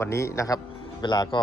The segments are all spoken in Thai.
วันนี้นะครับเวลาก็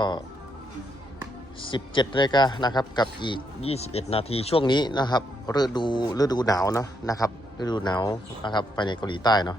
17นาฬิกานะครับกับอีก 21 นาทีช่วงนี้นะครับฤดูฤดูหนาวเนาะนะครับฤดูหนาวนะครับไปในเกาหลีใต้เนาะ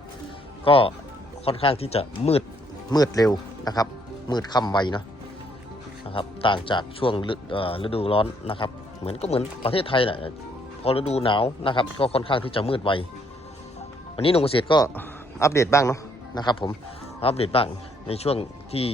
ก็ค่อนข้างที่จะมืดมืดเร็วนะครับ มืดค่ำไวเนาะนะครับต่างจากช่วงฤเอ่อฤดูร้อนนะครับ เหมือนก็เหมือนประเทศไทยแหละพอฤดูหนาวนะครับ ก็ค่อนข้างที่จะมืดไว วันนี้นุ่มเกษตรก็อัปเดตบ้างเนาะนะครับผมอัปเดตบ้างในช่วงที่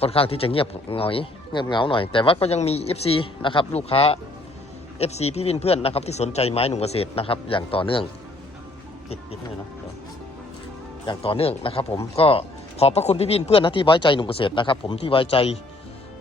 ค่อนข้างที่จะเงียบหน่อยเงียบเหงาหน่อย แต่ว่าก็ยังมี FC นะครับลูกค้า FC พี่วินเพื่อนนะครับที่สนใจไม้หนุ่มเกษตรนะครับอย่างต่อเนื่องปิดปิดให้นะเดี๋ยวอย่างต่อเนื่องนะครับ ผมก็ขอบพระคุณพี่วินเพื่อนนะที่ไว้ใจหนุ่มเกษตรนะครับ ผมที่ไว้ใจ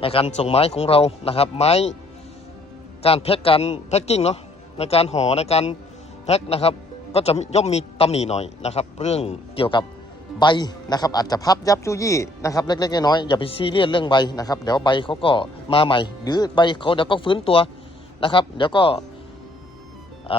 ในการส่งไม้ของเรานะครับ ไม้การแพ็กการแพ็กกิ้งเนาะในการห่อในการแพ็กนะครับ ก็จะย่อมมีตำหนิหน่อยนะครับ เรื่องเกี่ยวกับใบนะครับ อาจจะพับยับยุยี่นะครับเล็กๆน้อยๆอย่าไปซีเรียสเรื่องใบนะครับ เดี๋ยวใบเขาก็มาใหม่ หรือใบเขาเดี๋ยวก็ฟื้นตัวนะครับ เดี๋ยวก็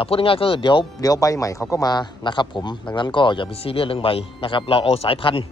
พูดง่ายๆก็คือเดี๋ยวเดี๋ยวใบใหม่เขาก็มานะครับ ผมดังนั้นก็อย่าไปซีเรียสเรื่องใบนะครับ เราเอาสายพันธุ์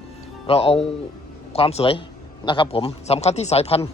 เราเอาความสวยนะครับ ผมสำคัญที่สายพันธุ์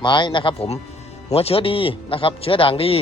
ไม้นะครับ ผมหัวเชื้อดีนะครับ เชื้อด่างดี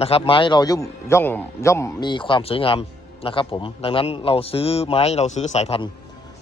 นะครับ ไม้เราย่อมย่อมย่อมมีความสวยงามนะครับ ผมดังนั้นเราซื้อไม้เราซื้อสายพันธุ์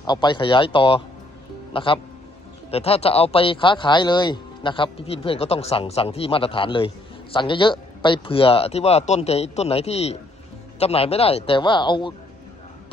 เอาไปขยายต่อนะครับ แต่ถ้าจะเอาไปค้าขายเลยนะครับพี่เพื่อนก็ต้องสั่งสั่งที่มาตรฐานเลย สั่งเยอะๆไปเผื่อที่ว่าต้นไหนต้นไหนที่จำหน่ายไม่ได้ แต่ว่าเอา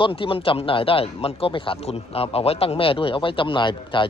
ต้นที่มันจำหน่ายได้ มันก็ไม่ขาดทุนนะครับเอาไว้ตั้งแม่ด้วย เอาไว้จำหน่ายจ่าย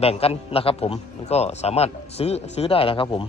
แบ่งกันนะครับ ผมมันก็สามารถซื้อซื้อได้นะครับ ผม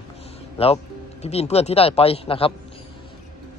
แล้ว พี่ๆเพื่อนที่ได้ไปนะครับ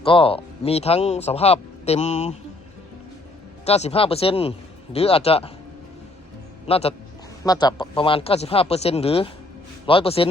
ก็มีทั้งสภาพเต็ม 95%หรืออาจจะน่าจะน่าจะประมาณ 95%หรือ 100%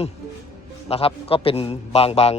นะครับ ก็เป็นบางบาง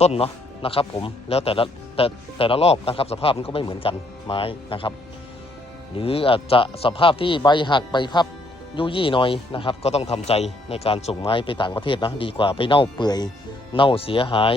ต้นเนาะนะครับผมแล้วแต่ละแต่แต่ละรอบนะครับ สภาพมันก็ไม่เหมือนกันไม้นะครับ หรืออาจจะสภาพที่ใบหักใบพับ ยุยี่หน่อยนะครับ ก็ต้องทำใจในการส่งไม้ไปต่างประเทศนะดีกว่าไปเน่าเปื่อยเน่าเสียหาย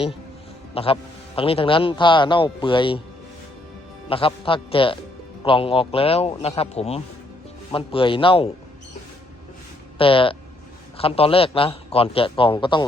นะครับทั้งนี้ทั้งนั้นถ้าเน่าเปื่อยนะครับ ถ้าแกะกล่องออกแล้วนะครับ ผมมันเปื่อยเน่า แต่ขั้นตอนแรกนะ ก่อนแกะกล่องก็ต้อง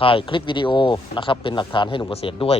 ถ่ายคลิปวิดีโอนะครับ เป็นหลักฐานให้หนุ่มเกษตรด้วย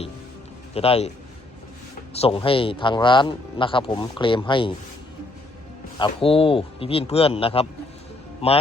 จะได้ส่งให้ทางร้านนะครับ ผมเคลมให้อาคูพี่พี่เพื่อนนะครับ ไม้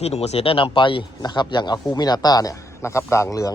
ที่หนุ่มเกษตรได้นำไปนะครับ อย่างอาคูมินาต้าเนี่ยนะครับด่างเหลือง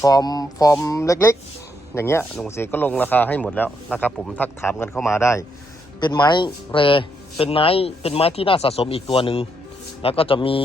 ฟอร์มฟอร์มเล็กๆ อย่างเงี้ยหนุ่มเกษตรก็ลงราคาให้หมดแล้วนะครับ ผมทักถามกันเข้ามาได้ เป็นไม้แรเป็นไม้เป็นไม้ที่น่าสะสมอีกตัวหนึ่งแล้วก็จะมี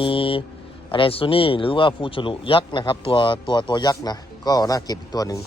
อะไรซูนี่หรือว่าฟูชลุยักษ์นะครับ ตัวตัวตัวยักษ์นะก็น่าเก็บอีกตัวหนึ่ง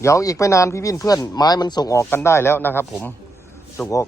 เดี๋ยวอีกไม่นานพี่วินเพื่อนไม้มันส่งออกกันได้แล้วนะครับ ผมส่งออก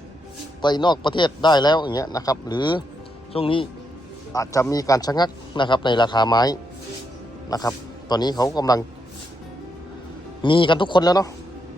ไปนอกประเทศได้แล้วอย่างเงี้ยนะครับ หรือช่วงนี้ อาจจะมีการชะงักนะครับในราคาไม้นะครับ ตอนนี้เขากำลัง มีกันทุกคนแล้วเนาะ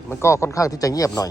มันก็ค่อนข้างที่จะเงียบหน่อย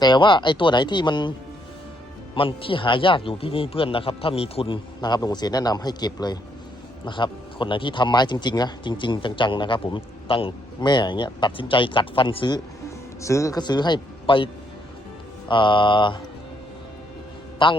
แต่ว่าไอ้ตัวไหนที่มันมันที่หายากอยู่พี่นี่เพื่อนนะครับ ถ้ามีทุนนะครับหลวงเสียแนะนำให้เก็บเลยนะครับ คนไหนที่ทำไม้จริงๆนะจริง ๆ จังๆนะครับ ผมตั้งแม่อย่างเงี้ยตัดสินใจกัดฟันซื้อ ซื้อก็ซื้อให้ไปตั้ง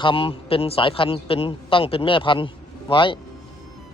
ทำเป็นสายพันธุ์เป็นตั้งเป็นแม่พันธุ์ไว้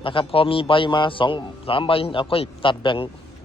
นะครับ พอมีใบมาสองสามใบเอาค่อยตัดแบ่ง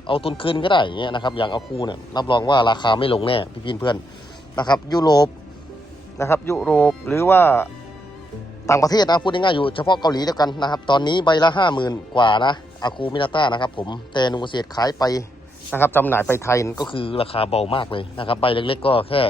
เอาทุนคืนก็ได้อย่างเงี้ยนะครับ อย่างเอาคูเนี่ยรับรองว่าราคาไม่ลงแน่พี่พี่เพื่อนนะครับ ยุโรปนะครับ ยุโรปหรือว่าต่างประเทศนะพูดง่ายๆอยู่เฉพาะเกาหลีเดียวกันนะครับ ตอนนี้ใบละห้าหมื่นกว่านะอาคูมินาต้านะครับ ผมแต่นุเกษตรขายไปนะครับจำหน่ายไปไทยก็คือราคาเบามากเลยนะครับใบเล็กๆ ก็แค่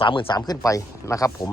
สามหมื่นสามขึ้นไปนะครับ ผม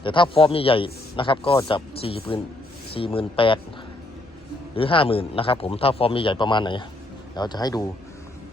แต่ถ้าฟอร์มใหญ่ๆนะครับ ก็จะสี่หมื่นสี่หมื่นแปดหรือห้าหมื่นนะครับผมถ้าฟอร์มใหญ่ๆประมาณไหนเดี๋ยวจะให้ดู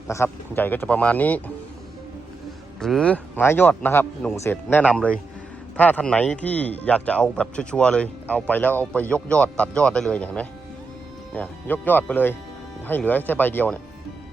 นะครับใหญ่ก็จะประมาณนี้ หรือไม้ยอดนะครับหนุ่มเสร็จแนะนำเลย ถ้าท่านไหนที่อยากจะเอาแบบชัวร์ๆเลย เอาไปแล้วเอาไปยกยอดตัดยอดได้เลยเห็นไหมเนี่ยยกยอดไปเลยให้เหลือแค่ใบเดียวเนี่ย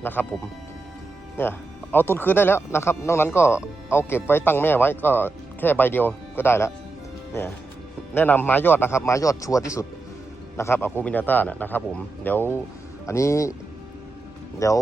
นะครับผมเนี่ยเอาทุนคืนได้แล้วนะครับนอกนั้นก็เอาเก็บไว้ตั้งแม่ไว้ก็แค่ใบเดียวก็ได้แล้ว เนี่ยแนะนำไม้ยอดนะครับไม้ยอดชัวร์ที่สุดนะครับอะคูมินาต้าเนี่ยนะครับผมเดี๋ยวอันนี้ เดี๋ยว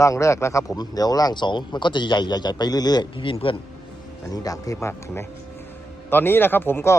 ร่างแรกนะครับ ผมเดี๋ยวร่างสองมันก็จะใหญ่ใหญ่ใหญ่ไปเรื่อยๆพี่พี่เพื่อน อันนี้ด่างเทพมากเห็นไหมตอนนี้นะครับ ผมก็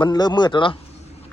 มันเริ่มมืดแล้วเนาะ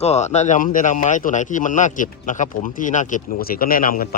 ก็แนะนำแนะนำไม้ตัวไหนที่มันน่าเก็บนะครับ ผมที่น่าเก็บหนูเกษตรก็แนะนำกันไป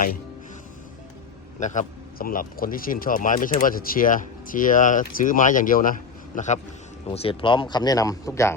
นะครับสำหรับคนที่ชื่นชอบไม้ไม่ใช่ว่าจะเชียร์เชียร์ซื้อไม้อย่างเดียวนะนะครับ หนูเกษตรพร้อมคำแนะนำทุกอย่าง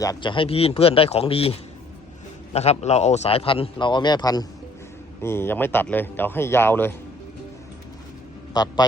อยากจะให้พี่เพื่อนได้ของดีนะครับ เราเอาสายพันธุ์ เราเอาแม่พันธุ์นี่ยังไม่ตัดเลย เดี๋ยวให้ยาวเลย ตัดไป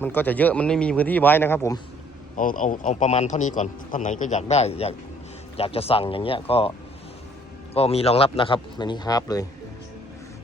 มันก็จะเยอะมันไม่มีพื้นที่ไว้นะครับ ผมเอาเอาเอาประมาณเท่านี้ก่อนท่านไหนก็อยากได้ อยากอยากจะสั่งอย่างเงี้ยก็ ก็มีรองรับนะครับในนี้ฮาร์ปเลย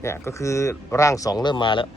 เนี่ยก็คือร่างสองเริ่มมาแล้ว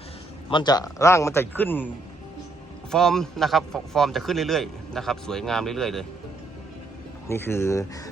มันจะร่างมันจะขึ้น ฟอร์มนะครับฟอร์มจะขึ้นเรื่อยๆนะครับสวยงามเรื่อยๆเลย นี่คือ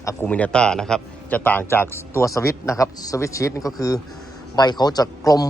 อะคูมิเนต้านะครับจะต่างจากตัวสวิตนะครับสวิตชีสนี่ก็คือใบเขาจะกลม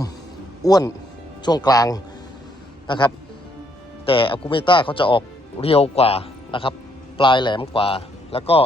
อ้วนช่วงกลางนะครับ แต่อะคูมิเนต้าเขาจะออกเรียวกว่านะครับปลายแหลมกว่า แล้วก็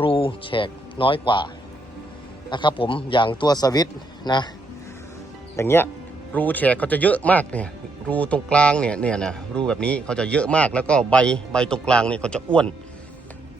รูแฉกน้อยกว่านะครับผมอย่างตัวสวิตนะอย่างเงี้ย รูแฉกเขาจะเยอะมากเนี่ยรูตรงกลางเนี่ยเนี่ยนะรูแบบนี้เขาจะเยอะมากแล้วก็ใบใบตรงกลางเนี่ยเขาจะอ้วน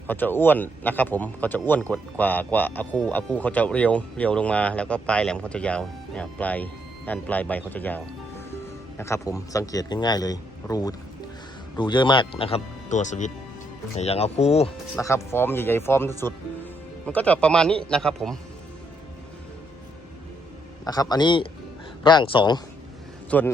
เขาจะอ้วนนะครับผมเขาจะอ้วนกว่ากว่ากว่าอาคูอาคูเขาจะเรียวเรียวลงมา แล้วก็ปลายแหลมเขาจะยาวเนี่ยปลายด้านปลายใบเขาจะยาวนะครับผมสังเกตง่ายๆเลย รูรูเยอะมากนะครับ ตัวสวิตช์อย่างอาคูนะครับ ฟอร์มใหญ่ๆฟอร์มสุด มันก็จะประมาณนี้นะครับผมนะครับ อันนี้ ร่างสองส่วน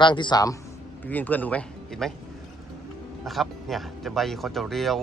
ร่างที่สามพี่วินเพื่อนดูไหมเห็นไหมนะครับเนี่ยจะใบเขาจะเรียว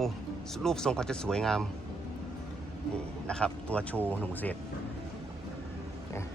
รูปทรงเขาจะสวยงามนี่นะครับ ตัวโชว์หนุ่มเศษเนี่ย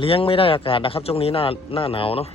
เลี้ยงไม่ได้อากาศนะครับช่วงนี้หน้าหน้าหนาวเนาะ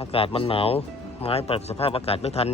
อากาศมันหนาวไม้ปรับสภาพอากาศไม่ทัน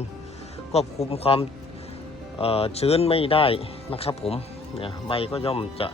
ควบคุมความเอ่อชื้นไม่ได้นะครับผมเนี่ยใบก็ย่อมจะ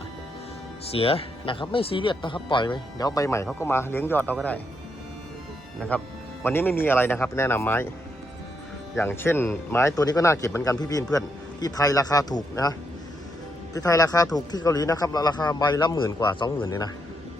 เสียนะครับ ไม่ซีเรียสนะครับปล่อยไปเดี๋ยวใบใหม่เขาก็มาเลี้ยงยอดเราก็ได้นะครับ วันนี้ไม่มีอะไรนะครับ แนะนำไม้ อย่างเช่น ไม้ตัวนี้ก็น่าเก็บเหมือนกันพี่พี่เพื่อนที่ไทยราคาถูกนะที่ไทยราคาถูกที่เกาหลีนะครับราคาใบละหมื่นกว่าสองหมื่นเลยนะ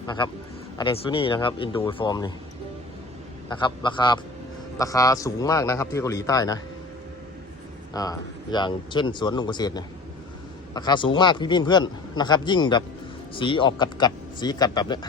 นะครับอเดนซูนี่นะครับอินโดฟอร์มนี่นะครับ ราคาราคาสูงมากนะครับที่เกาหลีใต้นะอ่าอย่างเช่นสวนหนุ่มเกษตรเนี่ยราคาสูงมากพี่พี่เพื่อนนะครับ ยิ่งแบบ สีออกกัดกัดๆสีกัดแบบเนี้ย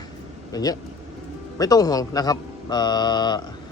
อย่างเงี้ยไม่ต้องห่วงนะครับ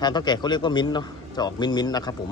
ทางเท่าแก่เขาเรียกว่ามิ้นท์เนาะจะออกมิ้นมิ้นนะครับผม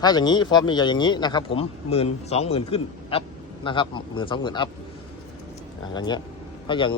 ถ้าอย่างนี้ฟอร์มใหญ่ๆอย่างนี้นะครับ ผมหมื่นสองหมื่นขึ้นอัพนะครับหมื่นสองหมื่นอัพอย่างเงี้ยถ้าอย่าง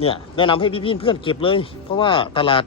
เนี่ยแนะนำให้พี่ๆเพื่อนเก็บเลย เพราะว่าตลาด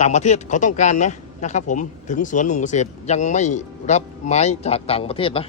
ต่างประเทศเขาต้องการนะนะครับ ผมถึงสวนหนุ่มเกษตรยังไม่รับไม้จากต่างประเทศนะ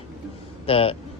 แต่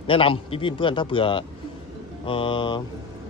แนะนำพี่ๆเพื่อนถ้าเผื่อ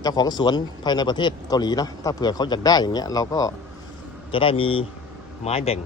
เจ้าของสวนภายในประเทศเกาหลีนะ ถ้าเผื่อเขาอยากได้อย่างเงี้ยเราก็จะได้มีไม้แบ่ง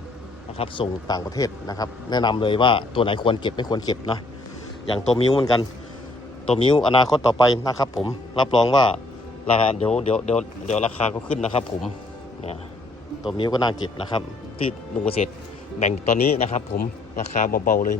นะครับ ส่งต่างประเทศนะครับ แนะนำเลยว่าตัวไหนควรเก็บไม่ควรเก็บนะอย่างตัวมิ้วเหมือนกัน ตัวมิ้วอนาคตต่อไปนะครับ ผมรับรองว่าราคาเดี๋ยวเดี๋ยวเดี๋ยวเดี๋ยวราคาก็ขึ้นนะครับ ผมเนี่ยตัวมิ้วก็น่าเก็บนะครับ ที่ลุงเกษตรแบ่งตอนนี้นะครับ ผมราคาเบาๆเลย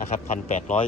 นะครับพันแปดร้อย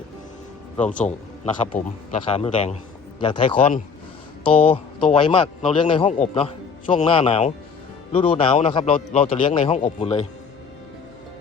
รวมส่งนะครับ ผมราคาไม่แรง อย่างไทคอน โตโตไวมากเราเลี้ยงในห้องอบเนาะช่วงหน้าหนาวฤดูหนาวนะครับเราเราจะเลี้ยงในห้องอบหมดเลย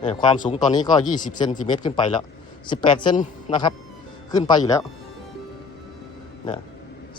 เนี่ยความสูงตอนนี้ก็ 20เซนติเมตรขึ้นไปแล้ว 18เซนนะครับ ขึ้นไปอยู่แล้วเนี่ย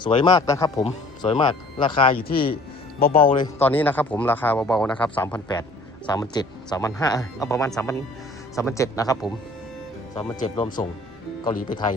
สวยมากนะครับผมสวยมากราคาอยู่ที่เบาๆเลยตอนนี้นะครับผมราคาเบาๆนะครับ3,800 3,700 3,500เอาประมาณ3,000 3,700นะครับผม3,700รวมส่งเกาหลีไปไทย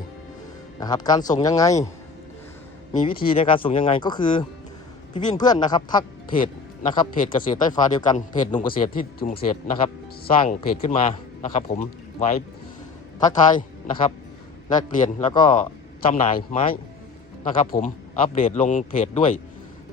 นะครับ การส่งยังไง มีวิธีในการส่งยังไงก็คือพี่วินเพื่อนนะครับทักเพจนะครับเพจเกษตรใต้ฟ้าเดียวกันเพจหนุ่มเกษตรที่หนุ่มเกษตรนะครับ สร้างเพจขึ้นมานะครับผมไว้ทักทายนะครับแลกเปลี่ยนแล้วก็จำหน่ายไม้นะครับผมอัปเดตลงเพจด้วย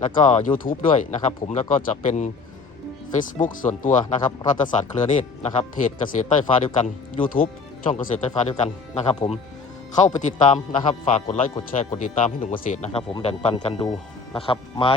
แล้วก็ YouTube ด้วยนะครับผมแล้วก็จะเป็น Facebook ส่วนตัวนะครับรัฐศาสตร์เครือเนตรนะครับเพจเกษตรใต้ฟ้าเดียวกัน YouTube ช่องเกษตรใต้ฟ้าเดียวกันนะครับผม เข้าไปติดตามนะครับ ฝากกดไลค์กดแชร์กดติดตามให้หนุ่มเกษตรนะครับ ผมแบ่งปันกันดูนะครับ ไม้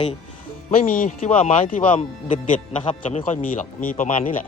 ไม่มีที่ว่าไม้ที่ว่าเด็ดๆนะครับ จะไม่ค่อยมีหรอกมีประมาณนี้แหละ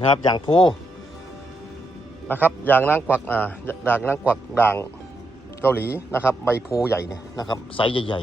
นะครับ อย่างโพนะครับ อย่างนางกวักอ่าด่างนางกวักด่างเกาหลีนะครับ ใบโพใหญ่เนี่ยนะครับไซส์ใหญ่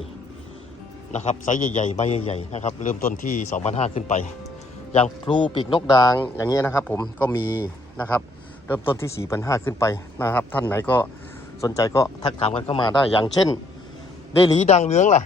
ๆนะครับไซส์ใหญ่ๆใบใหญ่ๆนะครับเริ่มต้นที่2,500ขึ้นไป อย่างพลูปีกนกด่างอย่างเงี้ยนะครับ ผมก็มีนะครับ เริ่มต้นที่ 4,500 ขึ้นไปนะครับ ท่านไหนก็สนใจก็ทักถามกันเข้ามาได้ อย่างเช่น เดลีดังเหลืองล่ะ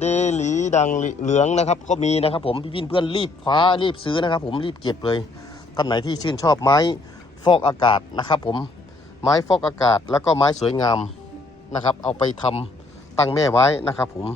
เดลีดังเหลืองนะครับ ก็มีนะครับผมพี่เพื่อนรีบคว้ารีบซื้อนะครับ ผมรีบเก็บเลย ท่านไหนที่ชื่นชอบไม้ฟอกอากาศนะครับ ผมไม้ฟอกอากาศแล้วก็ไม้สวยงามนะครับ เอาไปทำตั้งแม่ไว้นะครับ ผม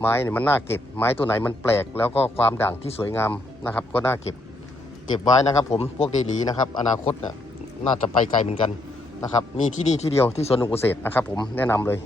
ไม้เนี่ยมันน่าเก็บ ไม้ตัวไหนมันแปลก แล้วก็ความด่างที่สวยงามนะครับ ก็น่าเก็บ เก็บไว้นะครับ ผมพวกเดลีนะครับ อนาคตน่ะน่าจะไปไกลเหมือนกันนะครับ มีที่นี่ที่เดียวที่สวนหนุ่มเกษตรนะครับ ผมแนะนำเลย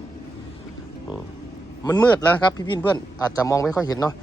มันมืดแล้วนะครับพี่พี่เพื่อนอาจจะมองไม่ค่อยเห็นเนาะ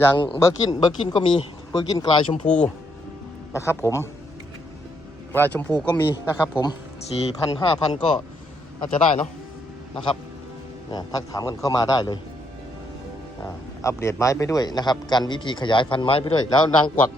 อย่างเบอร์กินเบอร์กินก็มีเบอร์กินกลายชมพูนะครับ ผมกลายชมพูก็มีนะครับ ผมสี่พันห้าพันก็อาจจะได้เนาะนะครับเนี่ยทักถามกันเข้ามาได้เลยอัปเดตไม้ไปด้วยนะครับ การวิธีขยายพันธุ์ไม้ไปด้วย แล้วนางกวัก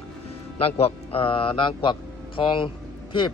นางกวักนางกวักทองเทพ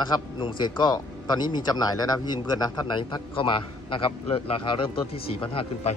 นะครับ หนุ่มเศษก็ตอนนี้มีจำหน่ายแล้วนะพี่เพื่อนนะท่านไหนทักเข้ามานะครับเลิกราคาเริ่มต้นที่ 4,500ขึ้นไป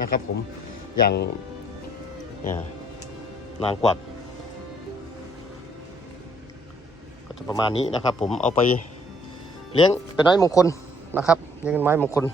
นะครับ ผมอย่างนางกวักก็จะประมาณนี้นะครับ ผมเอาไปเลี้ยงเป็นไม้มงคลนะครับเลี้ยงเป็นไม้มงคล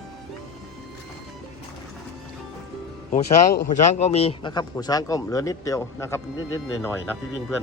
หูช้างหูช้างก็มีนะครับหูช้างก็เหลือนิดเดียวนะครับนิดๆหน่อยๆนะพี่ๆเพื่อน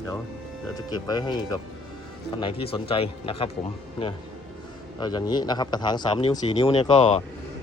เดี๋ยวเดี๋ยวจะเก็บไว้ให้กับท่านไหนที่สนใจนะครับ ผมเนี่ยเอ่ออย่างนี้นะครับกระถาง3 นิ้ว 4 นิ้วเนี่ยก็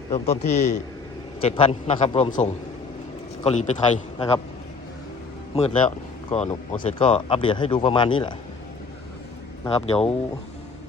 เริ่มต้นที่7,000นะครับรวมส่งเกาหลีไปไทยนะครับ มืดแล้วก็หนุกโอเสร็จก็อัปเดตให้ดูประมาณนี้แหละนะครับ เดี๋ยว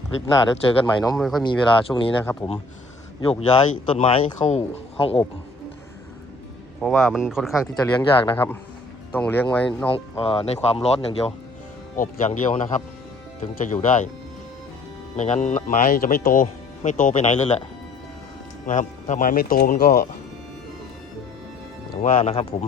คลิปหน้าเดี๋ยวเจอกันใหม่เนาะไม่ค่อยมีเวลาช่วงนี้นะครับ ผมโยกย้ายต้นไม้เข้าห้องอบ เพราะว่ามันค่อนข้างที่จะเลี้ยงยากนะครับ ต้องเลี้ยงไว้นอกเออในความร้อนอย่างเดียว อบอย่างเดียวนะครับ ถึงจะอยู่ได้ไม่งั้นไม้จะไม่โตไม่โตไปไหนเลยแหละนะครับ ถ้าไม้ไม่โตมันก็อย่ว่านะครับ ผม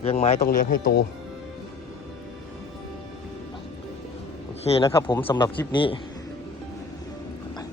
เลี้ยงไม้ต้องเลี้ยงให้โตโอเคนะครับ ผมสำหรับคลิปนี้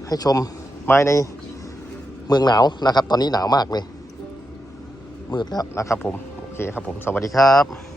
ให้ชมไม้ในเมืองหนาวนะครับ ตอนนี้หนาวมากเลย มืดแล้วนะครับผม โอเคครับผม สวัสดีครับ